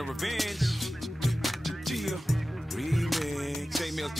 on the revenge. Remix. Jae Millz.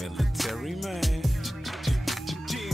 Military man.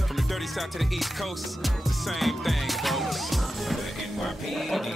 From the dirty south to the east coast, the same thing, folks. The NYPD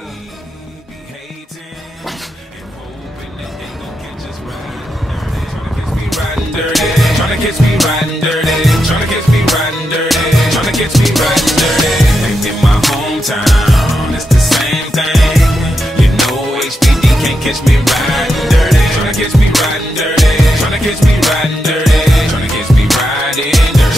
be hating and hoping that they gon' catch us riding dirty. Tryna catch me riding dirty. Tryna catch me riding dirty. Tryna catch me riding dirty. And in my hometown, catch me riding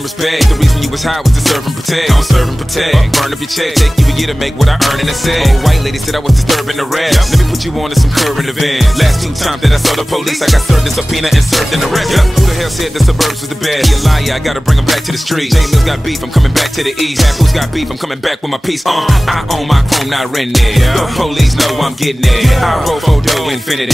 some respect. The reason you was high was to serve and protect. Don't serve and protect. Burn up your check. Take you a year to make what I earn in a set. Old white lady said I was disturbing the rest. Let me put you on to some current events. Last two times that I saw the police, I got served a subpoena and served in the rest. Yep. Who the hell said the suburbs was the best? He a liar. I gotta bring him back to the streets. Jae Millz got beef. I'm coming back to the east. Who's got beef? I'm coming back with my piece. Uh, I own my chrome, not renting it. The police know I'm getting it. I roll for photo Infiniti.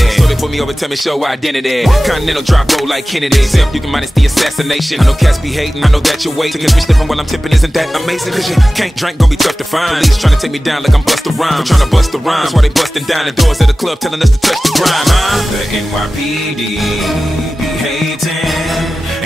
So they put me over, tell me show identity. Continental drop roll like Kennedy. Except you can minus the assassination. I know cats be hating. I know that you're waiting. Cause me slipping while I'm tipping isn't that amazing? Cause you can't drink, gonna be tough to find. Police trying to take me down like I'm Busta Rhymes. Trying to bust the rhymes while they busting down the doors of the club telling us to touch the grime, huh? The NYPD be hating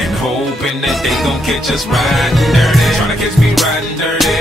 and hoping that they gon' catch us riding dirty. Trying to catch me riding dirty.